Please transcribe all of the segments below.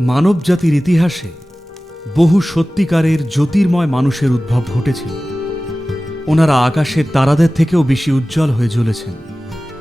মানব জাতির ইতিহাসে বহু সত্যিকারের জ্যোতির্ময় মানুষের উদ্ভব ঘটেছিল। ওনারা আকাশের তারাদের থেকেও বেশি উজ্জ্বল হয়ে জ্বলেছেন।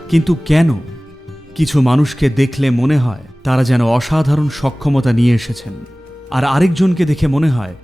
কিন্তু কেন কিছু মানুষকে দেখলে মনে হয় তারা যেন অসাধারণ সক্ষমতা নিয়ে এসেছেন, আর আরেকজনকে দেখে মনে হয়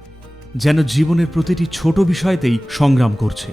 যেন জীবনের প্রতিটি ছোট বিষয়তেই সংগ্রাম করছে।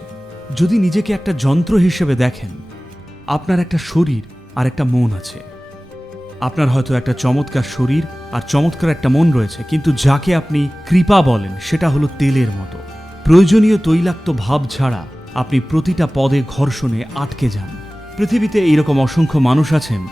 যদি নিজেকে একটা যন্ত্র হিসেবে দেখেন, আপনার একটা শরীর আর একটা মন আছে। আপনার হয়তো একটা চমৎকার শরীর আর চমৎকার একটা মন রয়েছে, কিন্তু যাকে আপনি কৃপা বলেন সেটা হলো তেলের মতো। প্রয়োজনীয় তৈলাক্ত ভাব ছাড়া আপনি প্রতিটা পদে ঘর্ষণে আটকে যান। পৃথিবীতে এইরকম অসংখ্য মানুষ আছেন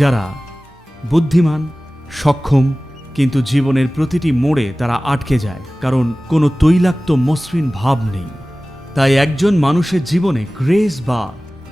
যারা বুদ্ধিমান, সক্ষম, কিন্তু জীবনের প্রতিটি মোড়ে তারা আটকে যায়, কারণ কোনো তৈলাক্ত মসৃণ ভাব নেই। তাই একজন মানুষের জীবনে গ্রেস বা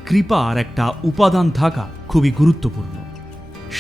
কৃপার একটা উপাদান থাকা খুবই গুরুত্বপূর্ণ।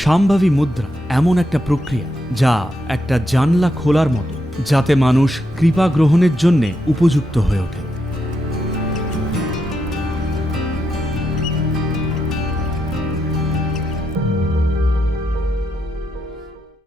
সাম্ভাবী মুদ্রা এমন একটা প্রক্রিয়া যা একটা জানলা খোলার মতো, যাতে মানুষ কৃপা গ্রহণের জন্যে উপযুক্ত হয়ে ওঠে।